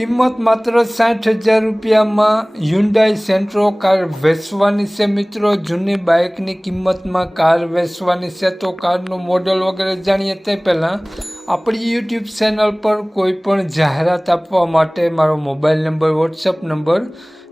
કિંમત માત્ર સાઠ હજાર રૂપિયામાં હ્યુન્ડાઈ સેન્ટ્રો કાર વેચવાની છે. મિત્રો, જૂની બાઇકની કિંમતમાં કાર વેચવાની છે તો કારનું મોડલ વગેરે જાણીએ તે પહેલાં આપણી યુટ્યુબ ચેનલ પર કોઈ પણ જાહેરાત આપવા માટે મારો મોબાઈલ નંબર, વોટ્સઅપ નંબર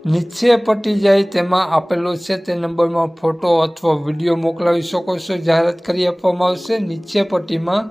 નીચે પટી જાય તેમાં આપેલો છે. તે નંબરમાં ફોટો અથવા વીડિયો મોકલાવી શકો છો. જાહેરાત કરી આપવામાં આવશે. નીચે પટ્ટીમાં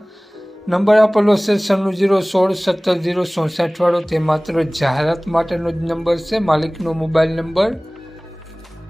નંબર આપેલો છે સન્નું જીરો સોળ સત્તર જીરો ચોસઠવાળો તે માત્ર જાહેરાત માટેનો જ નંબર છે. માલિકનો મોબાઈલ નંબર,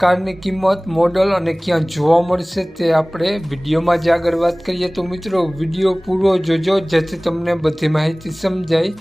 કારની કિંમત, મોડલ અને ક્યાં જોવા મળશે તે આપણે વિડીયોમાં જ આગળ વાત કરીએ. તો મિત્રો, વીડિયો પૂરો જોજો જેથી તમને બધી માહિતી સમજાય.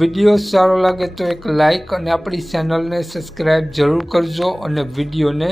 વીડિયો સારો લાગે તો એક લાઈક અને આપણી ચેનલને સબસ્ક્રાઈબ જરૂર કરજો અને વિડીયોને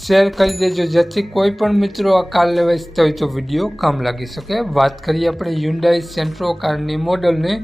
શેર કરી દેજો. જેથી કોઈ પણ મિત્રો આ કાર લેવા ઈચ્છતા હોય તો વીડિયો કામ લાગી શકે. વાત કરીએ આપણે યુન્ડાઈ સેન્ટ્રો કારની મોડલને.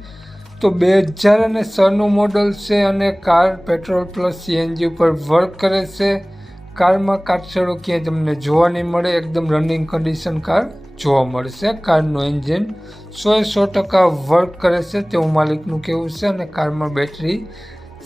તો બે હજાર અને છનું મોડલ છે અને કાર પેટ્રોલ પ્લસ સીએનજી ઉપર વર્ક કરે છે. કારમાં કાટછડો ક્યાંય તમને જોવા નહીં મળે, એકદમ રનિંગ કન્ડિશન કાર જોવા મળશે. કારનું એન્જિન સો સો ટકા વર્ક કરે છે તેવું માલિકનું કહેવું છે અને કારમાં બેટરી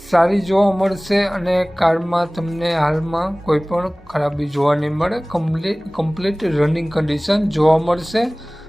સારી જોવા મળશે અને કારમાં તમને હાલમાં કોઈ પણ ખરાબી જોવા નહીં મળે. કમ્પ્લીટ કમ્પ્લીટ રનિંગ કન્ડિશન જોવા મળશે.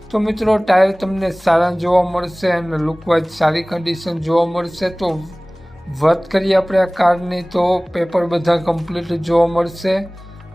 તો મિત્રો, ટાયર તમને સારા જોવા મળશે અને લુકવાઇઝ સારી કન્ડિશન જોવા મળશે. તો વાત કરીએ આપણે આ કારની, તો પેપર બધા કમ્પ્લીટ જોવા મળશે.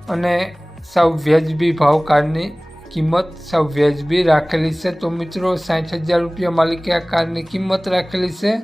અને સાવ વ્યાજબી ભાવ કારની કિંમત સાવ વ્યાજબી રાખેલી છે. તો મિત્રો, સાઠ હજાર રૂપિયા માલિકે આ કારની કિંમત રાખેલી છે.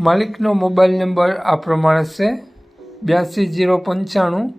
માલિકનો મોબાઈલ નંબર આ પ્રમાણે છે. બ્યાસી જીરો પંચાણું,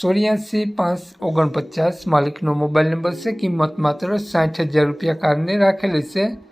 ચોર્યાસી પાંચ ઓગણપચાસ માલિકનો મોબાઈલ નંબર છે. કિંમત માત્ર સાઠ હજાર રૂપિયા કારની રાખેલી છે.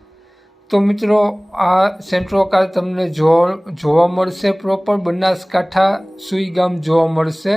તો મિત્રો, આ સેન્ટ્રો કાર તમને જોવા મળશે પ્રોપર બનાસકાંઠા સુઈ ગામ જોવા મળશે.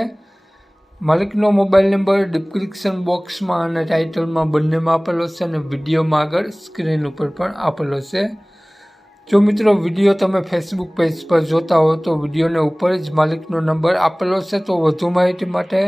માલિકનો મોબાઈલ નંબર ડિસ્ક્રિપ્શન બોક્સમાં અને ટાઇટલમાં બંનેમાં આપેલો છે અને વિડીયોમાં આગળ સ્ક્રીન ઉપર પણ આપેલો છે. જો મિત્રો, વીડિયો તમે ફેસબુક પેજ પર જોતા હો તો વિડીયોને ઉપર જ માલિકનો નંબર આપેલો છે, તો વધુ માહિતી માટે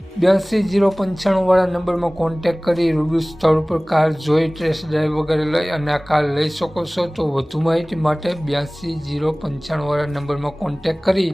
બ્યાસી જીરો પંચાણુંવાળા નંબરમાં કોન્ટેક કરી રૂબરૂ સ્થળ ઉપર કાર જોઈ ટેસ્ટ ડ્રાઈવ વગેરે લઈ અને આ કાર લઈ શકો છો. તો વધુ માહિતી માટે બ્યાસી જીરો પંચાણુંવાળા નંબરમાં કોન્ટેક કરી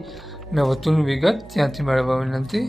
અને વધુની વિગત ત્યાંથી મેળવવા વિનંતી.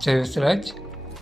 જય વસરાજ